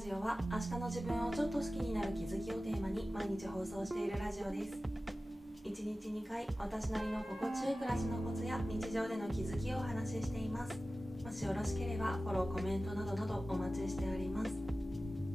ジオは明日の自分をちょっと好きになる気づきをテーマに毎日放送しているラジオです。1日2回私なりの心地よい暮らしのコツや日常での気づきをお話ししています。もしよろしければフォローコメントなどなどお待ちしております。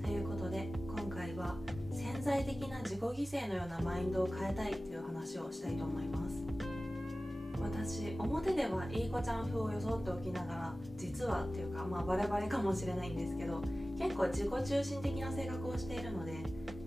ということで今回は潜在的な自己犠牲のようなマインドを変えたいという話をしたいと思います。私表ではいい子ちゃん風を装っておきながら実はっていうかまあバレバレかもしれないんですけど結構自己中心的な性格をしているので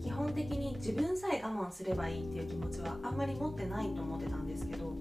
基本的に自分さえ我慢すればいいっていう気持ちはあんまり持ってないと思ってたんですけど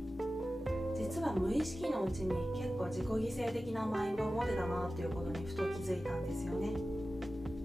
実は無意識のうちに結構自己犠牲的なマインドを持ってたなっていうことにふと気づいたんですよね。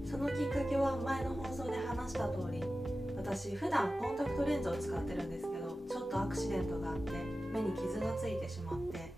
そのきっかけは前の放送で話した通り私普段コンタクトレンズを使ってるんですけどちょっとアクシデントがあって目に傷がついてしまって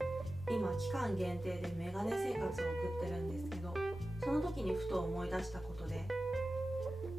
今期間限定でメガネ生活を送ってるんですけどその時にふと思い出したことで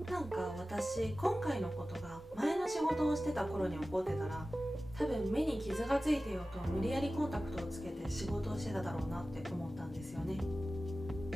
なんか私今回のことが前の仕事をしてた頃に起こってたら多分目に傷がついてようと無理やりコンタクトをつけて仕事をしてただろうなって思ったんですよね。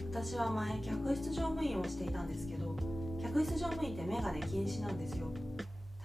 私は前客室乗務員をしていたんですけど客室乗務員ってメガネ禁止なんですよ。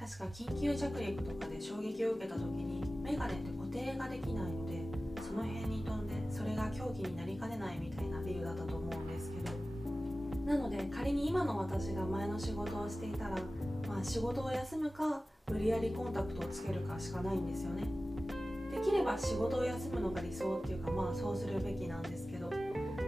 確か緊急着陸とかで衝撃を受けた時にメガネって固定ができないのでその辺に飛んでそれが凶器になりかねないみたいな理由だったと思うんですけど。なので仮に今の私が前の仕事をしていたら、まあ、仕事を休むか無理やりコンタクトをつけるかしかないんですよね。できれば仕事を休むのが理想っていうかまあそうするべきなんですけど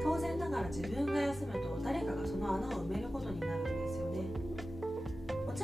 当然ながら自分が休むと誰かがその穴を埋めることになる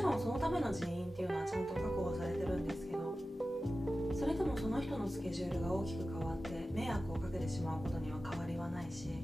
ちろんそのための人員っていうのはちゃんと確保されてるんですけどそれでもその人のスケジュールが大きく変わって迷惑をかけてしまうことには変わりはないし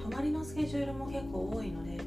泊まりのスケジュールも結構多いので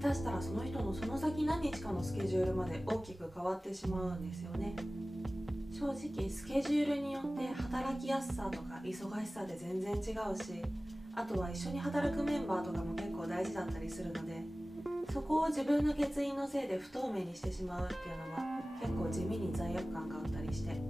下手したらその人のその先何日かのスケジュールまで大きく変わってしまうんですよね。正直スケジュールによって働きやすさとか忙しさで全然違うしあとは一緒に働くメンバーとかも結構大事だったりするのでそこを自分の欠員のせいで不透明にしてしまうっていうのは結構地味に罪悪感があったりして。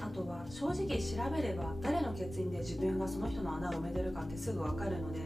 あとは正直調べれば誰の欠員で自分がその人の穴を埋めてるかってすぐ分かるので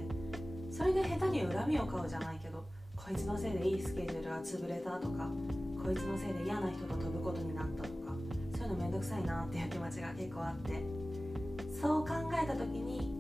それで下手に恨みを買うじゃないけどこいつのせいでいいスケジュールが潰れたとかこいつのせいで嫌な人と飛ぶことになったとかそういうのめんどくさいなっていう気持ちが結構あって。そう考えた時に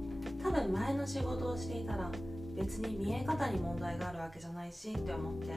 多分前の仕事をしていたら別に見え方に問題があるわけじゃないしって思って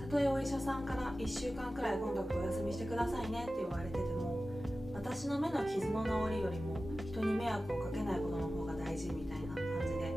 たとえお医者さんから1週間くらいコンタクトお休みしてくださいねって言われてても私の目の傷の治りよりも人に迷惑をかけないことの方が大事みたいな感じで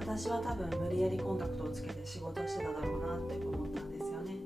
私は多分無理やりコンタクトをつけて仕事してただろうなって思ったんですよね、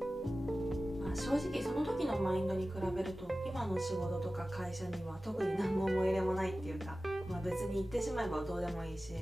まあ、正直その時のマインドに比べると今の仕事とか会社には特に何の思い入れもないっていうか、まあ、別に言ってしまえばどうでもいいし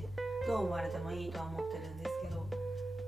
どう思われてもいいとは思ってるんですけど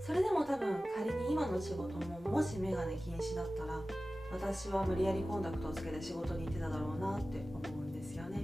それでも多分仮に今の仕事ももしメガネ禁止だったら私は無理やりコンタクトをつけて仕事に行ってただろうなって思うんですよね。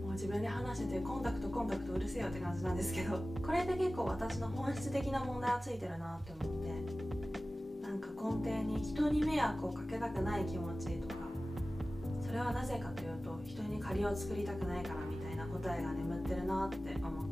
もう自分で話しててコンタクトコンタクトうるせえよって感じなんですけどこれで結構私の本質的な問題はついてるなって思ってなんか根底に人に迷惑をかけたくない気持ちとかそれはなぜかというと人に借りを作りたくないからみたいな答えが眠ってるなって思ったんですよねこ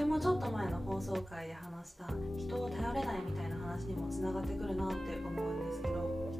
れもちょっと前の放送回で話した人を頼れないみたいな話にもつながってくるなって思うんですけど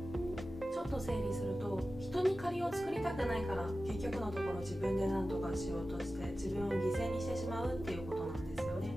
ちょっと整理すると人に借りを作りたくないから結局のところ自分で何とかしようとして自分を犠牲にしてしまうっていうことなんですよね。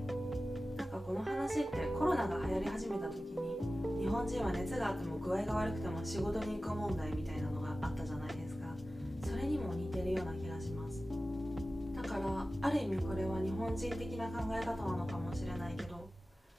なんかこの話ってコロナが流行り始めた時に日本人は熱があっても具合が悪くても仕事に行く問題みたいなのがあったじゃないですか。それにも似てるような気がします。ある意味これは日本人的な考え方なのかもしれないけど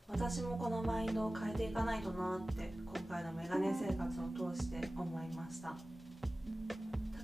私もこのマインドを変えていかないとなって今回のメガネ生活を通して思いました。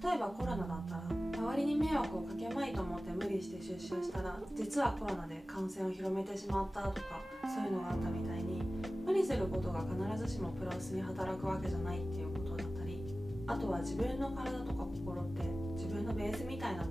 例えばコロナだったら周りに迷惑をかけまいと思って無理して出社したら実はコロナで感染を広めてしまったとかそういうのがあったみたいに無理することが必ずしもプラスに働くわけじゃないっていうことだったりあとは自分の体とか心って自分のベースみたいなもの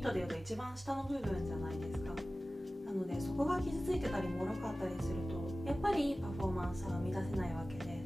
ッドでいうと一番下の部分じゃないですか。なのでそこが傷ついてたり脆かったりするとやっぱりいいパフォーマンスは生み出せないわけで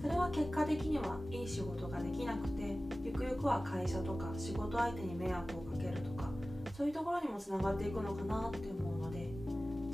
それは結果的にはいい仕事ができなくてゆくゆくは会社とか仕事相手に迷惑をかけるとかそういうところにもつながっていくのかなって思うので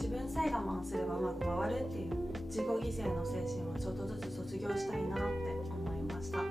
自分さえ我慢すればうまく回るっていう自己犠牲の精神はちょっとずつ卒業したいなって思いました。我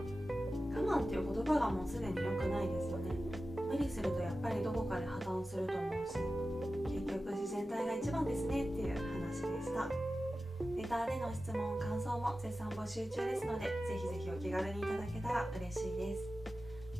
慢っていう言葉がもうすでに良くないですよね。理するとやっぱりどこかで破綻すると思うし結局自然体が一番ですねっていう話でした。レターでの質問感想も絶賛募集中ですのでぜひぜひお気軽にいただけたら嬉しいです。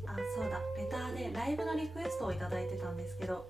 あそうだ。レターでライブのリクエストを頂いてたんですけど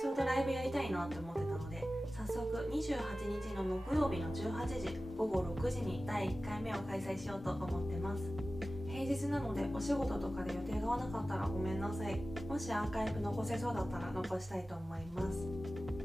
ちょうどライブやりたいなって思ってたので早速28日の木曜日の18時午後6時に第1回目を開催しようと思ってます。平日なのでお仕事とかで予定が合わなかったらごめんなさい。もしアーカイブ残せそうだったら残したいと思います。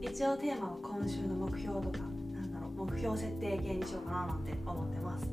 一応テーマは今週の目標とかなんだろう目標設定系にしようかななんて思ってます。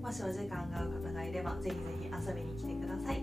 もしお時間が合う方がいればぜひぜひ遊びに来てください。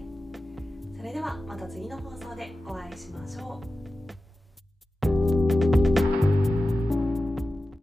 それではまた次の放送でお会いしましょう。